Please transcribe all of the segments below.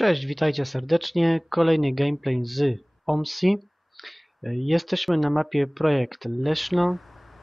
Cześć, witajcie serdecznie. Kolejny gameplay z OMSI. Jesteśmy na mapie projekt Leszno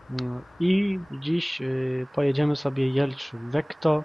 no i dziś y, pojedziemy sobie Jelcz Vecto y,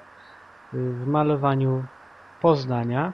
w malowaniu Poznania.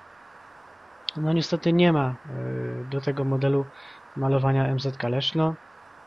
No niestety nie ma y, do tego modelu malowania MZK Leszno,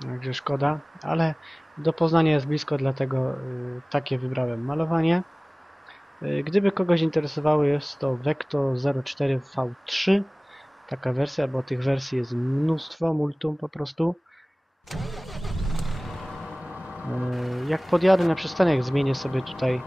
także szkoda, ale do Poznania jest blisko, dlatego takie wybrałem malowanie. Gdyby kogoś interesowało, jest to Vecto 04 V3. Taka wersja, bo tych wersji jest mnóstwo, multum po prostu. Jak podjadę na przystanek, zmienię sobie tutaj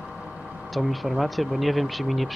tą informację, bo nie wiem, czy mi nie,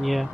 nie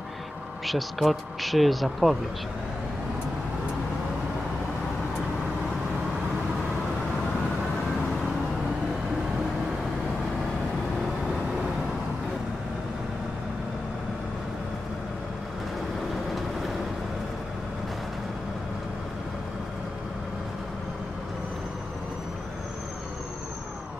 przeskoczy zapowiedź.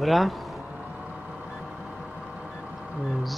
Dobra.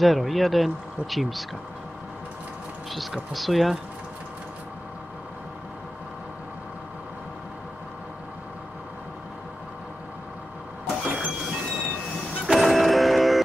01 Chocimska. Wszystko pasuje.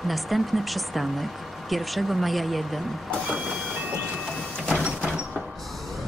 Następny przystanek 1 maja 1.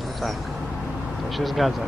No tak. To się zgadza.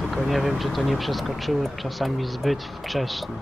Tylko nie wiem, czy to nie przeskoczyło czasami zbyt wcześnie.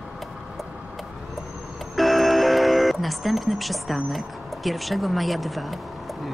Następny przystanek 1 maja 2.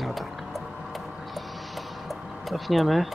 No tak. Cofniemy.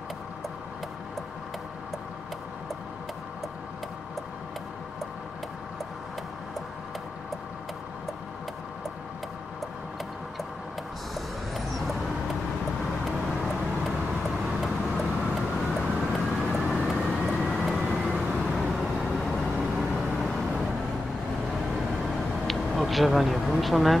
Ogrzewanie włączone.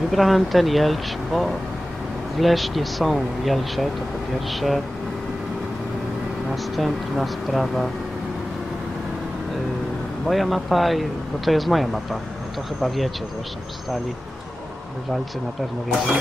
Wybrałem ten Jelcz, bo w Lesznie są Jelcze, to po pierwsze. Następna sprawa. Yy, moja mapa, bo to jest moja mapa, to chyba wiecie, zresztą stali bywalcy na pewno wiedzą.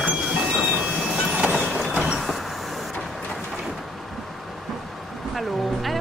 Hallo, eine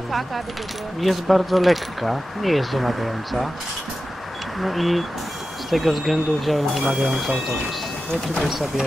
Fahrkarte bitte. Jest bardzo lekka, nie jest wymagająca. No i z tego względu wziąłem wymagający autobus. Bo tutaj sobie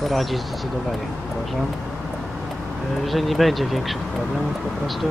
poradzi zdecydowanie, uważam. E, Że nie będzie większych problemów po prostu.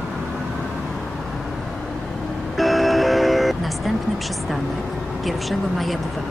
Następny przystanek 1 maja 2.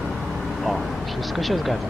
O, wszystko się zgadza.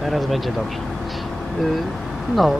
Teraz będzie dobrze. Y, No.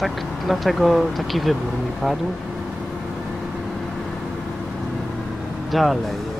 Tak, dlatego taki wybór mi padł. Dalej.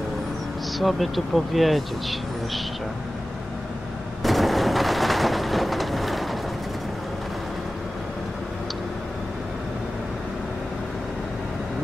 Co by tu powiedzieć jeszcze?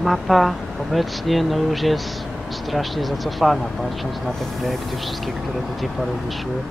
Mapa obecnie no już jest strasznie zacofana, patrząc na te projekty wszystkie, które do tej pory wyszły.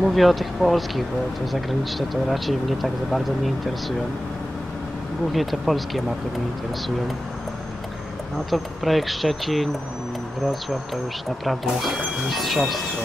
Mówię o tych polskich, bo te zagraniczne to raczej mnie tak za bardzo nie interesują. Głównie te polskie mapy mnie interesują. No to projekt Szczecin, Wrocław to już naprawdę jest mistrzostwo.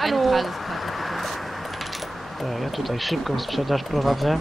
Tageskarte bitte. E, Ja tutaj szybką sprzedaż prowadzę.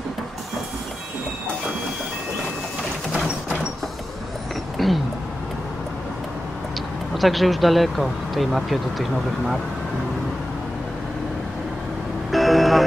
No także już daleko w tej mapie do tych nowych map. Mm. Powiem wam,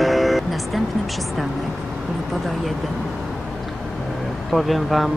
Następny przystanek Lipowa 1. e, powiem wam,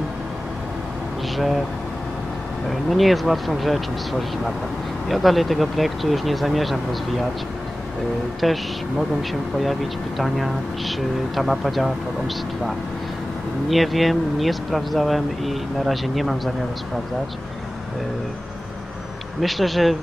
że e, no nie jest łatwą rzeczą stworzyć mapę. Ja dalej tego projektu już nie zamierzam rozwijać. E, Też mogą się pojawić pytania, czy ta mapa działa pod OMS 2. Nie wiem, nie sprawdzałem i na razie nie mam zamiaru sprawdzać. Myślę, że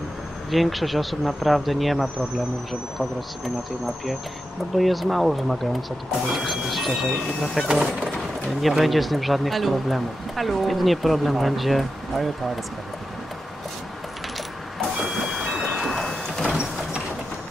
większość osób naprawdę nie ma problemów, żeby pograć sobie na tej mapie, no bo jest mało wymagająca, to powiedzmy sobie szczerze i dlatego e, nie będzie z tym żadnych Halo. problemów. Hallo. Jedynie problem będzie Eine Tageskarte.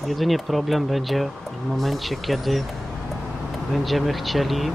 Jedynie problem będzie w momencie, kiedy będziemy chcieli y,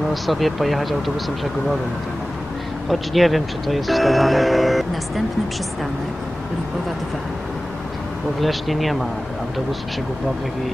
no, sobie pojechać autobusem przegubowym na tej mapie. Choć nie wiem, czy to jest wskazane, Następny przystanek Lipowa 2. bo w Lesznie nie ma autobusów przegubowych i,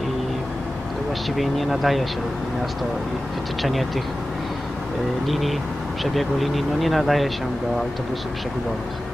i właściwie nie nadaje się miasto i wytyczenie tych y, linii, przebiegu linii, no nie nadaje się do autobusów przegubowych.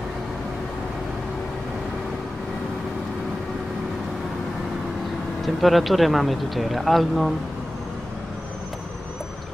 Temperaturę mamy tutaj realną,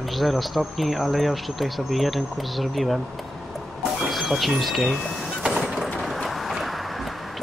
aż 0 stopni, ale ja już tutaj sobie jeden kurs zrobiłem z Chocińskiej.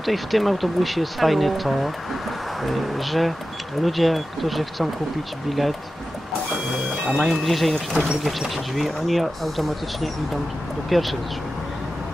Tutaj w tym autobusie jest fajne to, y, że ludzie, którzy chcą kupić bilet, y, a mają bliżej na przykład drugie, trzecie drzwi, oni automatycznie idą do pierwszych drzwi.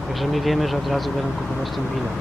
Także my wiemy, że od razu będą kupować ten bilet.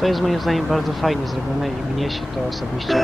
To jest moim zdaniem bardzo fajnie zrobione i mnie się to osobiście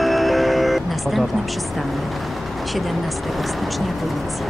Następny Podoba. przystanek 17 stycznia Policja.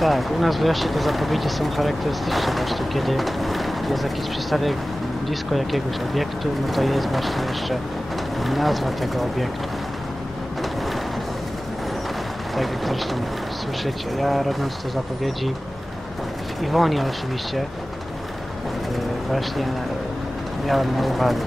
Tak, u nas wreszcie te zapowiedzi są charakterystyczne właśnie, kiedy jest jakiś przystanek blisko jakiegoś obiektu, no to jest właśnie jeszcze nazwa tego obiektu. Tak jak zresztą słyszycie, ja robiąc te zapowiedzi w Iwonie oczywiście, yy, właśnie miałem na uwadze.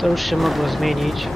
To już się mogło zmienić,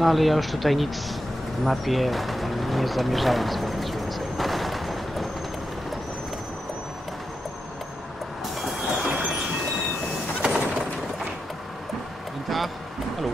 No ale ja już tutaj nic w mapie nie zamierzałem zmienić więcej. Guten Tag. Hallo.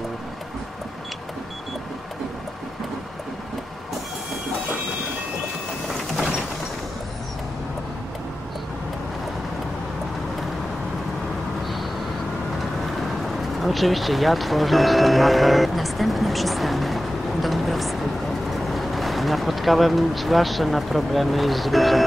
No, oczywiście ja tworząc tę mapę Następny przystanek Dąbrowskiego. napotkałem zwłaszcza na problemy z ruchem.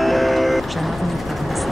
Szanowni Państwo,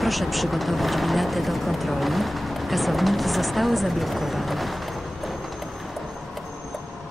proszę przygotować bilety do kontroli. Kasowniki zostały zablokowane.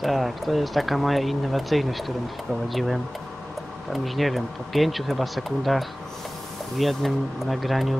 Tak, to jest taka moja innowacyjność, którą wprowadziłem. Tam już nie wiem, po pięciu chyba sekundach w jednym nagraniu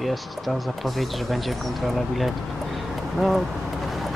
jest ta zapowiedź, że będzie kontrola biletów. No,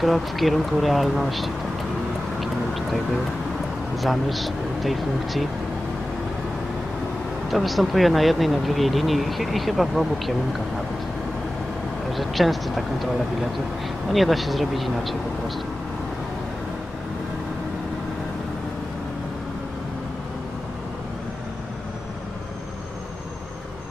krok w kierunku realności, taki, taki mój tutaj był zamysł tej funkcji. To występuje na jednej, na drugiej linii i, i chyba w obu kierunkach nawet. Że często ta kontrola biletów, no nie da się zrobić inaczej po prostu.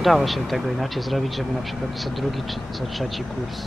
Nie dało się tego inaczej zrobić, żeby na przykład co drugi czy co trzeci kurs.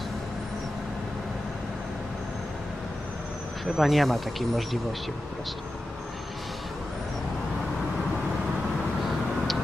Chyba nie ma takiej możliwości po prostu.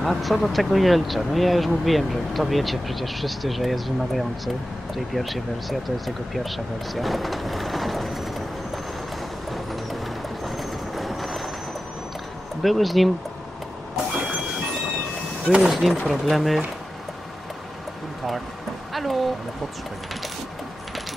A co do tego Jelcza, no ja już mówiłem, że to wiecie przecież wszyscy, że jest wymagający tej pierwszej wersji, a to jest jego pierwsza wersja. Były z nim były z nim problemy, Tag. Hallo. Eine Kurzstrecke.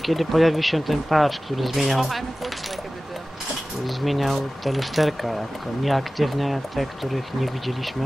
kiedy pojawił się ten patch, który zmieniał, brauche eine Kurzstrecke, bitte. zmieniał te lusterka jako nieaktywne, te, których nie widzieliśmy.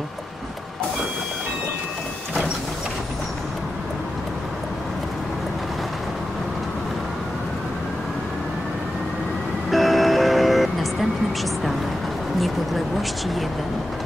Następny przystanek Niepodległości 1.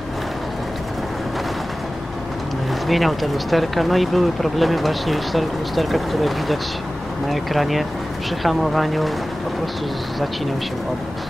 zmieniał te lusterka, no i były problemy właśnie luster- lusterka, które widać na ekranie przy hamowaniu po prostu zacinał się obóz.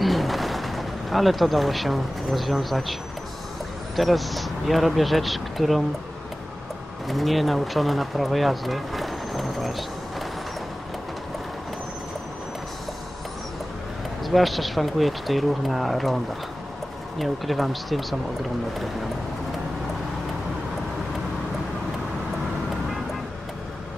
Ale to dało się rozwiązać. Teraz ja robię rzecz, którą mnie nauczono na prawo jazdy. No właśnie. Zwłaszcza szwankuję tutaj ruch na rondach. Nie ukrywam, z tym są ogromne problemy.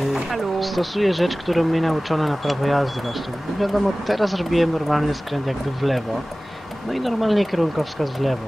Y, Halo. Stosuję rzecz, którą mnie nauczono na prawo jazdy właśnie. Wiadomo, teraz robiłem normalny skręt jakby w lewo. No i normalnie kierunkowskaz w lewo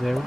był.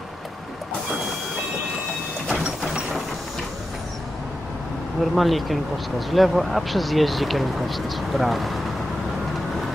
Normalnie kierunkowskaz w lewo, a przy zjeździe kierunkowskaz w prawo.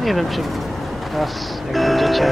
Nie wiem, czy teraz jak będziecie,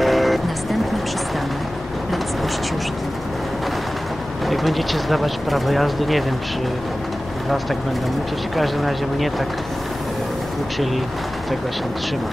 Następny przystanek. Jak będziecie zdawać prawo jazdy, nie wiem, czy was tak będą uczyć. W każdym razie mnie tak e, uczyli, tego się trzymam.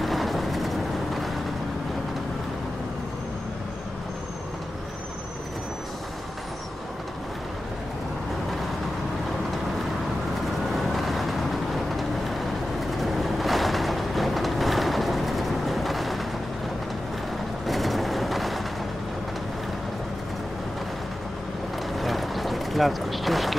Tak, tutaj plac Kościuszki.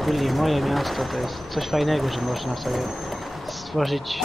Ogólnie moje miasto to jest coś fajnego, że można sobie stworzyć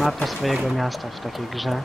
mapę swojego miasta w takiej grze.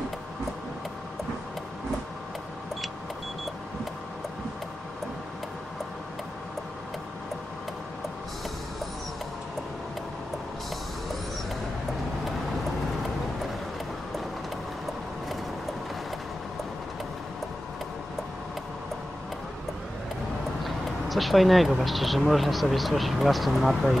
Coś fajnego właśnie, że można sobie stworzyć własną mapę i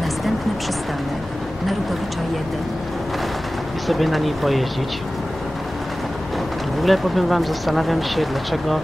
Następny przystanek. Narutowicza 1. i sobie na niej pojeździć. W ogóle powiem wam, zastanawiam się, dlaczego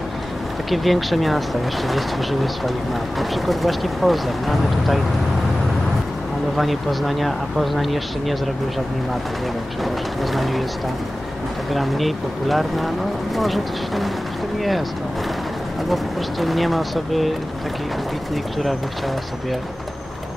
takie większe miasta jeszcze nie stworzyły swoich map. Na przykład właśnie Poznań. Mamy tutaj malowanie Poznania, a Poznań jeszcze nie zrobił żadnej mapy. Nie wiem, czy może w Poznaniu jest ta, ta gra mniej popularna. No może coś w tym, w tym jest. No. Albo po prostu nie ma osoby takiej ambitnej, która by chciała sobie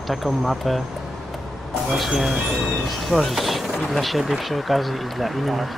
taką mapę właśnie y, stworzyć i dla siebie przy okazji i dla innych.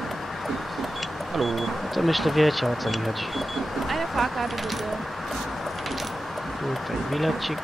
Hallo. To myślę wiecie o co mi chodzi. Tutaj bilecik.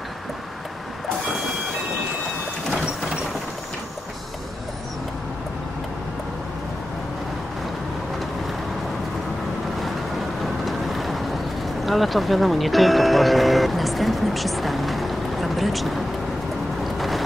Ale to wiadomo, nie tylko Poznań. Następny przystanek. Fabryczna.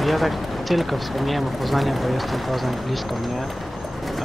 Ja tak tylko wspomniałem o Poznaniu, bo jestem Poznań blisko mnie.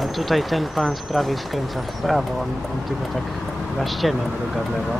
A tutaj ten pan z prawej skręca w prawo, on, on tylko tak na ściemę mruga w lewo.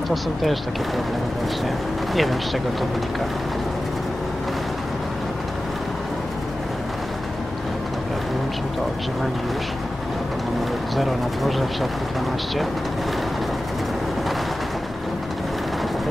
No to są też takie problemy właśnie. Nie wiem z czego to wynika. Dobra, wyłączył to ogrzewanie już. Mamy 0 na dworze, w środku 12.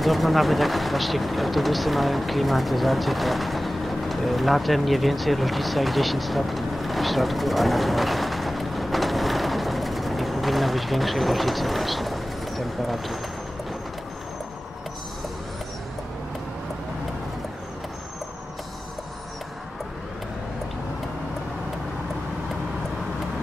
Podobno nawet jak właśnie autobusy mają klimatyzację, to y, latem mniej więcej różnica jak 10 stopni w środku, a na dworze. Nie powinno być większej różnicy właśnie temperatur.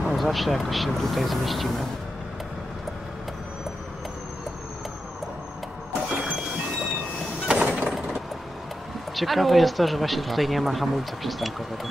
No zawsze jakoś się tutaj zmieścimy. Ciekawe Halo? jest to, że właśnie tutaj nie ma hamulca przystankowego.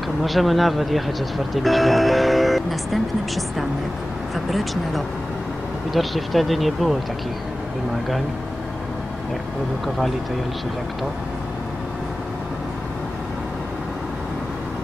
Tylko Możemy nawet jechać z otwartymi drzwiami. Następny przystanek. Fabryczny lok. Widocznie wtedy nie było takich wymagań, jak produkowali te Jelczy Vecto.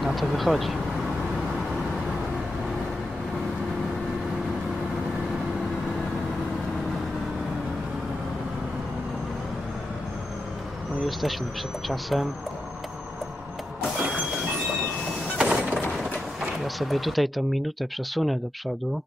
Na to wychodzi. No i jesteśmy przed czasem. Ja sobie tutaj tą minutę przesunę do przodu.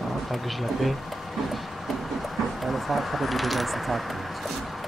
O, tak już lepiej.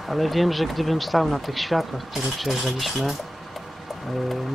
Ale wiem, że gdybym stał na tych światłach, które przejeżdżaliśmy,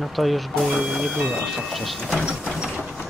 no to już by nie było aż tak wcześnie.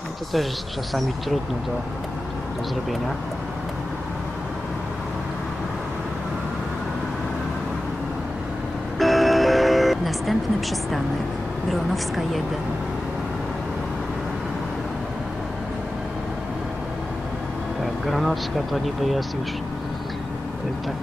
No to też jest czasami trudno do, do zrobienia. Następny przystanek. Gronowska 1. Gronowska to niby jest już y, tak,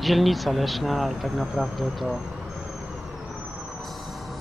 dzielnica leśna, ale tak naprawdę to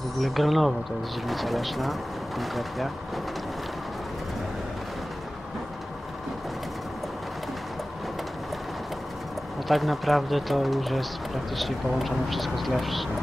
w ogóle Gronowo to jest dzielnica leśna konkretnie. No tak naprawdę to już jest praktycznie połączone wszystko z Lesznem.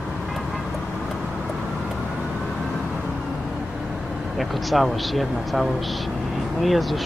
Jako całość, jedna całość i no jest już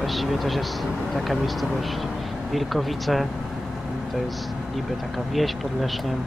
właściwie też jest taka miejscowość Wilkowice to jest niby taka wieś pod Lesznem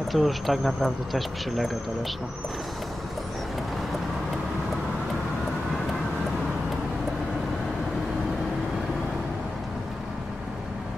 a to już tak naprawdę też przylega do Leszna.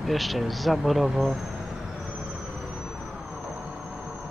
Jeszcze jest Zaborowo.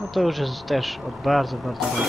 No to już jest też od bardzo, bardzo dawna.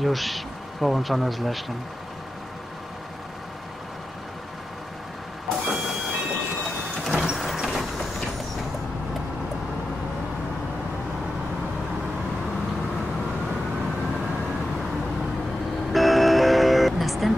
Już połączone z Lesznem.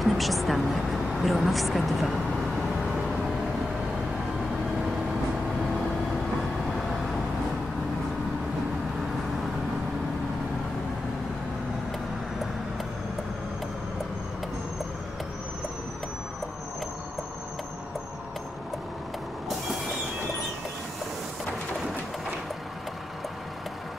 Następny przystanek. Gronowska 2.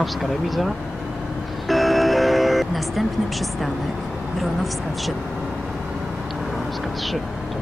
Dobra, Gronowska remiza. Następny przystanek. Gronowska 3. Gronowska 3. To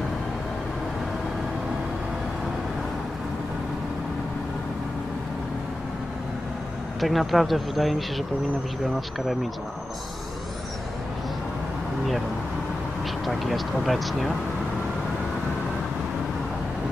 Tak naprawdę wydaje mi się, że powinna być Gronowska remiza. Nie wiem, czy tak jest obecnie.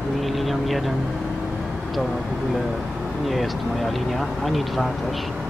Ogólnie linią 1 to w ogóle nie jest moja linia, ani 2 też.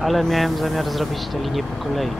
Ale miałem zamiar zrobić te linie po kolei.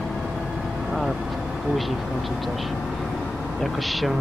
A później w końcu coś jakoś się...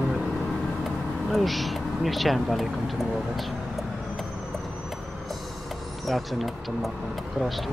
No już nie chciałem dalej kontynuować pracy nad tą mapą, po prostu.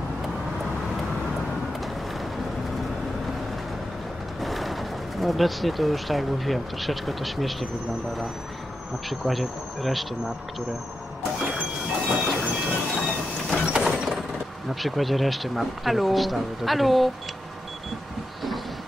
No obecnie to już tak jak mówiłem, troszeczkę to śmiesznie wygląda na, na przykładzie reszty map, które... które na przykładzie reszty map, które Hallo? powstały do gry. Hallo?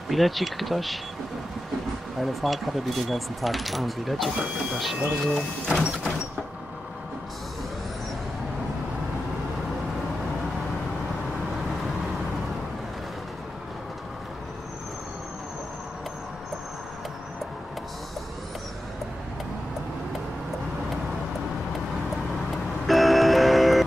Bilecik ktoś? Eine Fahrkarte, die den ganzen Tag Mam bilecik, proszę bardzo.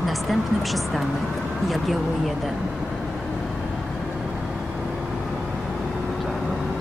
Następny przystanek. Jagiełło 1.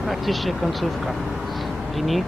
Tak, no, praktycznie końcówka linii.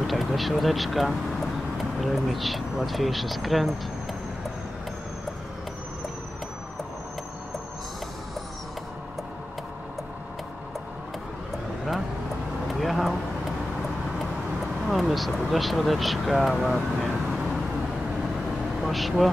Tutaj do środeczka, żeby mieć łatwiejszy skręt. Dobra, wjechał. No my sobie do środeczka ładnie poszło.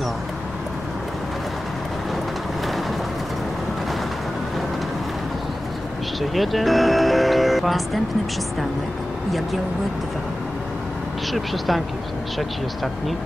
No. Jeszcze jeden, dwa, Następny przystanek. Jagiełły 2. trzy przystanki, w sumie trzeci ostatni.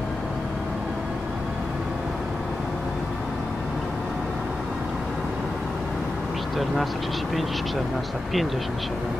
Czternasta pięć, czternasta pięćdziesiąt siedem.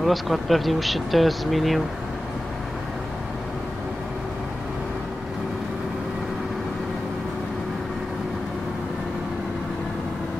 Rozkład pewnie już się też zmienił.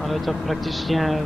Ale to praktycznie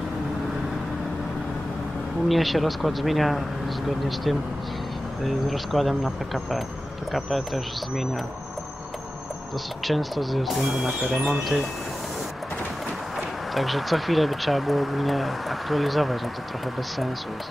u mnie się rozkład zmienia zgodnie z tym y, z rozkładem na PKP. PKP też zmienia dosyć często ze względu na te remonty. Także co chwilę by trzeba było ogólnie aktualizować, no to trochę bez sensu jest.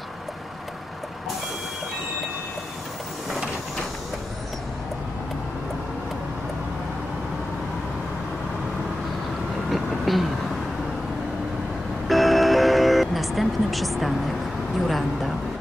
Następny przystanek Juranda.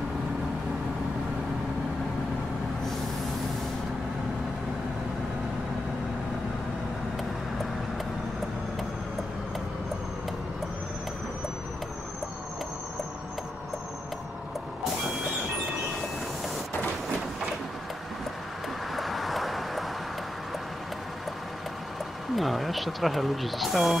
No, jeszcze trochę ludzi zostało.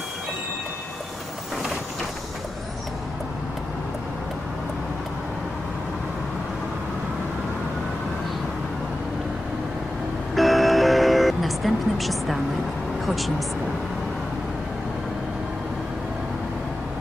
Następny przystanek Chocimska.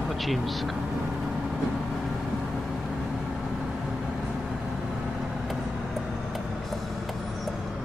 Chocimska.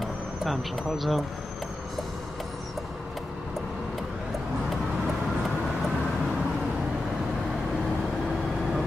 Dobra, tam przechodzę.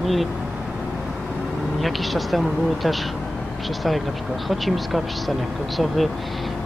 Ogólnie jakiś czas temu były też przystanek na przykład Chocimska, przystanek końcowy.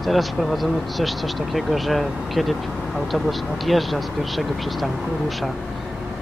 Teraz wprowadzono też coś takiego, że kiedy autobus odjeżdża z pierwszego przystanku, rusza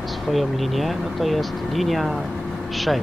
swoją linię, no to jest linia 6,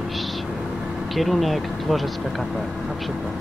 kierunek dworzec PKP na przykład.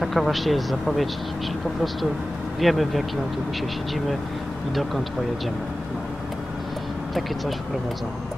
Taka właśnie jest zapowiedź, czyli po prostu wiemy w jakim autobusie siedzimy i dokąd pojedziemy. No. Takie coś wprowadzono.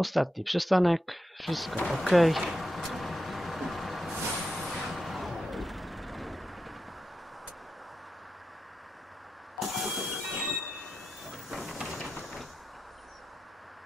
Ostatni przystanek, wszystko ok.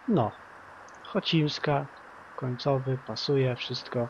No, Chocimska, końcowy, pasuje, wszystko.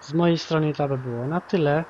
Z mojej strony to by było na tyle.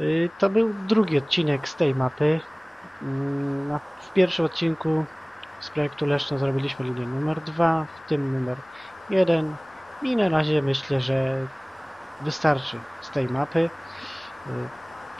Y, To był drugi odcinek z tej mapy. Mm, W pierwszym odcinku z projektu Leszno zrobiliśmy linię numer 2, w tym numer 1 i na razie myślę, że wystarczy z tej mapy. Y,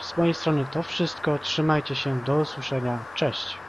Z mojej strony to wszystko. Trzymajcie się, do usłyszenia. Cześć!